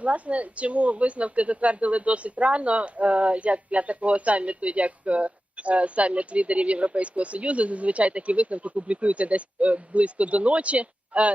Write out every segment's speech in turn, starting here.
Власне, чому висновки затвердили досить рано, е, як для такого саміту, як е, е, саміт лідерів Європейського союзу, зазвичай такі висновки публікуються десь близько до ночі,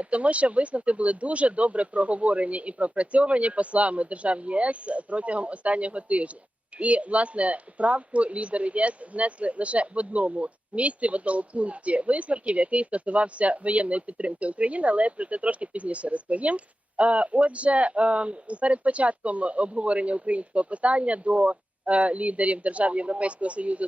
тому що висновки були дуже добре проговорені і пропрацьовані послами держав ЄС протягом останнього тижня. І власне правку лідери ЄС внесли лише в одному місці, в одному пункті висновків, який стосувався воєнної підтримки України, але я про це трошки пізніше розповім. Е, Отже, е, перед початком обговорення українського питання до е, лідерів держав Європейського союзу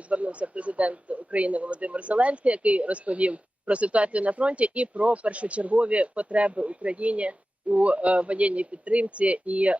звернувся президент України Володимир Зеленський, який розповів про ситуацію на фронті і про першочергові потреби Україні у воєнній підтримці і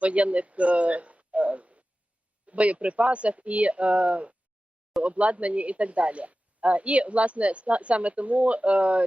воєнних боєприпасах і е, обладнанні, і так далі. Е, І власне саме тому е,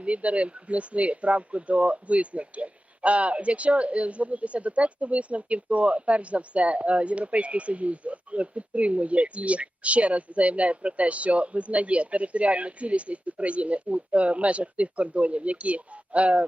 лідери внесли правку до висновків. Е, Якщо е, звернутися до тексту висновків, то перш за все е, Європейський Союз е, підтримує і ще раз заявляє про те, що визнає територіальну цілісність України у е, межах тих кордонів, які е,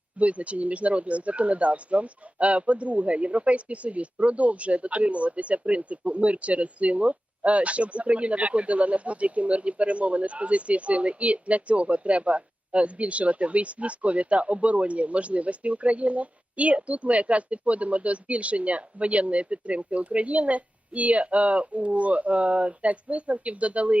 визначені міжнародним законодавством. Е, По-друге, Європейський Союз продовжує дотримуватися принципу мир через силу, е, щоб Україна виходила на будь-які мирні перемовини з позиції сили, і для цього треба е, збільшувати військ- військові та оборонні можливості України. І тут ми якраз підходимо до збільшення воєнної підтримки України. І е, у е, текст висновків додали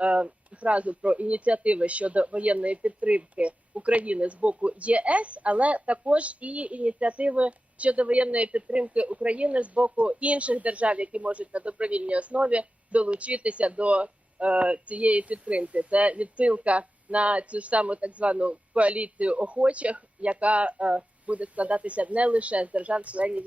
е, фразу про ініціативи щодо воєнної підтримки України з боку ЄС, але також і ініціативи щодо воєнної підтримки України з боку інших держав, які можуть на добровільній основі долучитися до е, цієї підтримки. Це відсилка на цю ж саму так звану коаліцію охочих, яка е, буде складатися не лише з держав-членів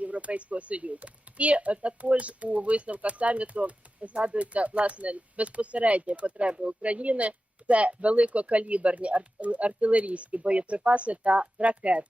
Європейського союзу, і е, також у висновках саміту згадуються власне безпосередні потреби України. Це великокаліберні ар- артилерійські боєприпаси та ракети.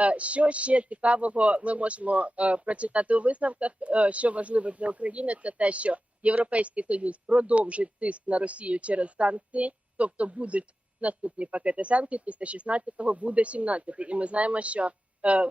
Е, Що ще цікавого ми можемо е, прочитати у висновках? Е, Що важливо для України, це те, що Європейський Союз продовжить тиск на Росію через санкції, тобто будуть наступні пакети санкцій. Після 16-го буде 17 і ми знаємо, що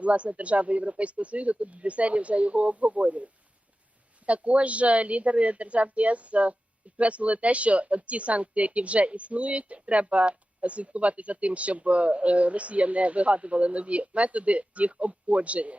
власне держави Європейського Союзу тут в Брюсселі вже його обговорюють. Також лідери держав ЄС підкреслили те, що ті санкції, які вже існують, треба слідкувати за тим, щоб е, Росія не вигадувала нові методи їх обходження.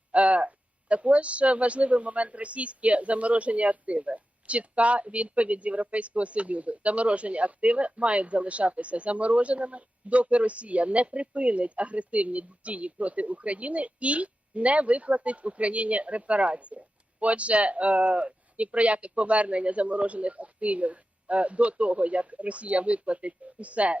Е, Також важливий момент російські заморожені активи. Чітка відповідь Європейського союзу: заморожені активи мають залишатися замороженими, доки Росія не припинить агресивні дії проти України і не виплатить Україні репарації. Отже, е, ні про яке повернення заморожених активів е, до того, як Росія виплатить усе,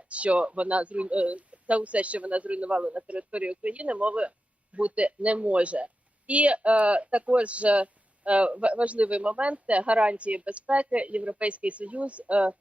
що вона зруйн... е, за усе, що вона зруйнувала на території України, мови бути не може. І е, також е, важливий момент це гарантії безпеки. Європейський союз е,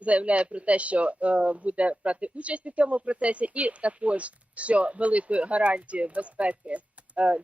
заявляє про те, що е, буде брати участь у цьому процесі, і також що великою гарантією безпеки е,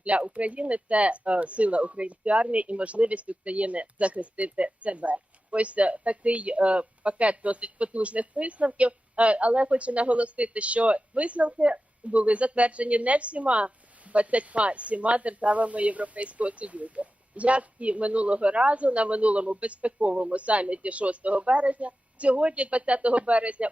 для України це е, сила української армії і можливість України захистити себе. Ось е, такий е, пакет досить потужних висновків. Е, але хочу наголосити, що висновки були затверджені не всіма 27 державами Європейського союзу. Як і минулого разу на минулому безпековому саміті 6 березня, сьогодні, 20 березня,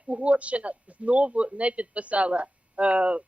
Угорщина знову не підписала е,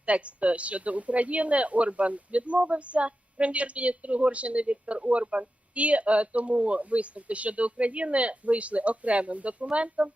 текст щодо України. Орбан відмовився. Прем'єр-міністр Угорщини Віктор Орбан, і е, тому висновки щодо України вийшли окремим документом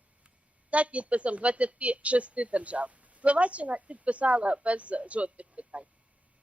за підписом 26 держав. Словаччина підписала без жодних питань.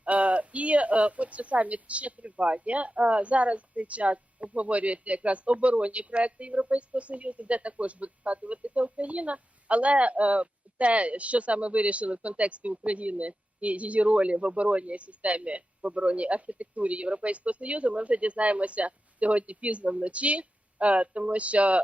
Е, і е, отже, саміт ще триває. Е, зараз цей час обговорюються якраз оборонні проекти Європейського союзу, де також буде згадуватися Україна. Але е, те, що саме вирішили в контексті України і її ролі в оборонній системі, в оборонній архітектурі Європейського союзу, ми вже дізнаємося сьогодні пізно вночі, е, тому що е,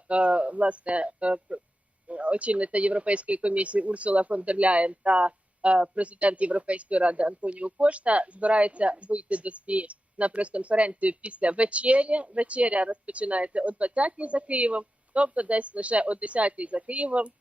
власне е, очільниця Європейської комісії Урсула фон дер Ляєн та президент Європейської ради Антоніо Кошта збираються вийти до СМІ на прес-конференцію після вечері. Вечеря розпочинається о 20-й за Києвом, тобто десь лише о 10-й за Києвом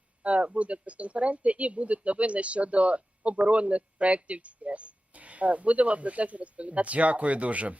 буде прес-конференція і будуть новини щодо оборонних проєктів ЄС. Е, Будемо про це розповідати. Дякую дуже.